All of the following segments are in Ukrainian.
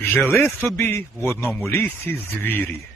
Жили собі в одному лісі звірі.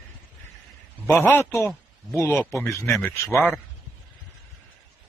Багато було поміж ними чвар,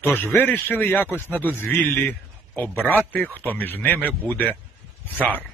тож вирішили якось на дозвіллі обрати, хто між ними буде цар,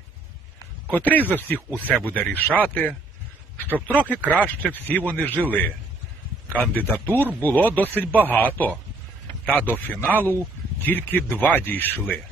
котрий за всіх усе буде рішати, щоб трохи краще всі вони жили. Кандидатур було досить багато, та до фіналу тільки два дійшли.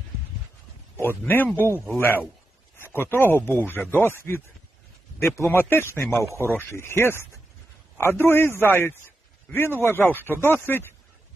Одним був Лев, в котрого був вже досвід, дипломатичний мав хороший хист, а другий заєць. Він вважав, що досвід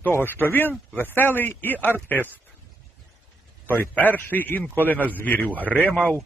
того, що він веселий і артист. Той перший інколи на звірів гримав,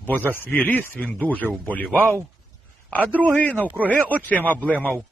бо за свій ліс він дуже вболівав, а другий навкруги очима блимав.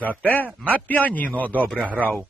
Зате на піаніно добре грав.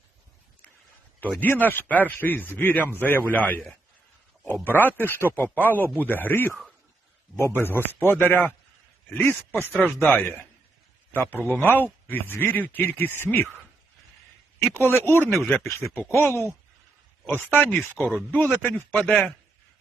Тоді наш перший звірям заявляє обрати, що попало, буде гріх, бо без господаря ліс постраждає, та пролунав від звірів тільки сміх. І коли урни вже пішли по колу, останній скоро бюлетень впаде,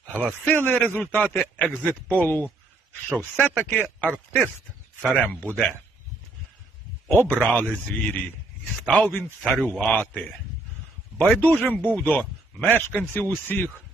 гласили результати екзитполу, що все-таки артист царем буде. Обрали звірі, і став він царювати. Байдужим був до мешканців усіх,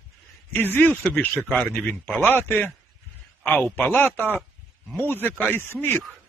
і звів собі шикарні він палати, а у палатах музика і сміх.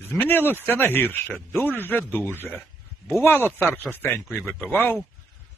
Змінилося на гірше, дуже-дуже. Бувало, цар частенько й випивав,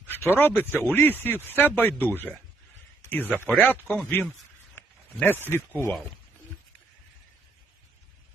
що робиться у лісі все байдуже, і за порядком він не слідкував.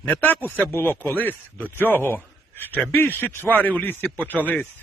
Не так усе було колись до цього, ще більші чвари в лісі почались.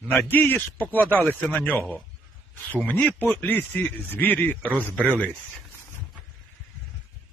Надії ж покладалися на нього. Сумні по лісі звірі розбрелись.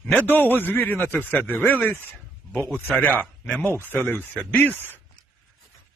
Недовго звірі на це все дивились, бо у царя немов вселився біс.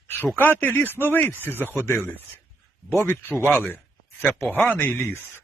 Шукати ліс новий всі заходились, бо відчували, це поганий ліс.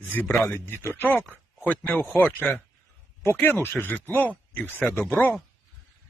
Зібрали діточок, хоч неохоче, покинувши житло і все добро,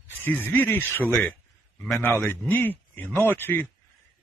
всі звірі йшли, минали дні і ночі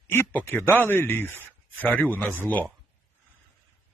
і покидали ліс царю на зло.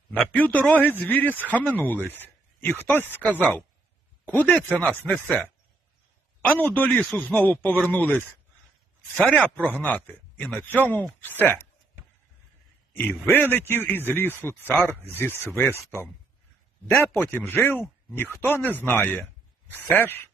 На півдороги звірі схаменулись, і хтось сказав, куди це нас несе? Ану до лісу знову повернулись, царя прогнати, і на цьому все. І вилетів із лісу цар зі свистом. Де потім жив, ніхто не знає. Все ж,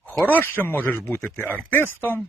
хорошим можеш бути ти артистом,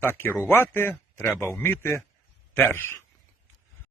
та керувати треба вміти теж.